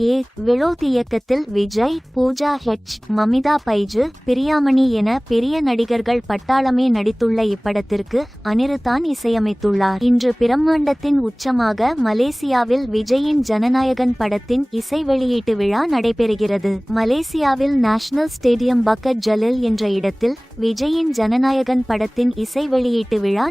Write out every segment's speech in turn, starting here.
ஏ விழோத் இயக்கத்தில் விஜய் பூஜா ஹெச் மமிதா பைஜு பிரியாமணி என பெரிய நடிகர்கள் பட்டாளமே நடித்துள்ள இப்படத்திற்கு அனிருதான் இசையமைத்துள்ளார். இன்று பிரம்மாண்டத்தின் உச்சமாக மலேசியாவில் விஜயின் ஜனநாயகன் படத்தின் இசை வெளியீட்டு விழா நடைபெறுகிறது. மலேசியாவில் நேஷனல் ஸ்டேடியம் பக்கட் ஜலில் என்ற இடத்தில் விஜயின் ஜனநாயகன் படத்தின் இசை வெளியீட்டு விழா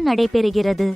நடைபெறுகிறது.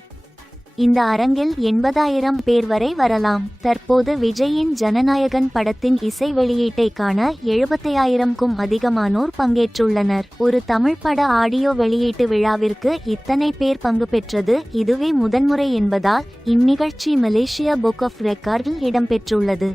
இந்த அரங்கில் எண்பதாயிரம் பேர் வரை வரலாம். தற்போது விஜயின் ஜனநாயகன் படத்தின் இசை வெளியீட்டை காண எழுபத்தையாயிரம்க்கும் அதிகமானோர் பங்கேற்றுள்ளனர். ஒரு தமிழ் பட ஆடியோ வெளியீட்டு விழாவிற்கு இத்தனை பேர் பங்கு பெற்றது இதுவே முதன்முறை என்பதால் இந்நிகழ்ச்சி மலேசியா புக் ஆஃப் ரெக்கார்டில் இடம்பெற்றுள்ளது.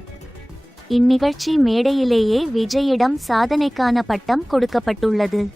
இந்நிகழ்ச்சி மேடையிலேயே விஜயிடம் சாதனைக்கான பட்டம் கொடுக்கப்பட்டுள்ளது.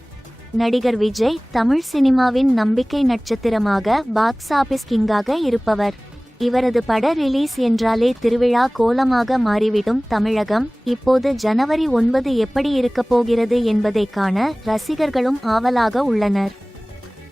நடிகர் விஜய் தமிழ் சினிமாவின் நம்பிக்கை நட்சத்திரமாக பாக்ஸ் ஆபீஸ் கிங்காக இருப்பவர். இவரது பட ரிலீஸ் என்றாலே திருவிழா கோலமாக மாறிவிடும் தமிழகம். இப்போது ஜனவரி ஒன்பது எப்படி இருக்கப் போகிறது என்பதைக் காண ரசிகர்களும் ஆவலாக உள்ளனர்.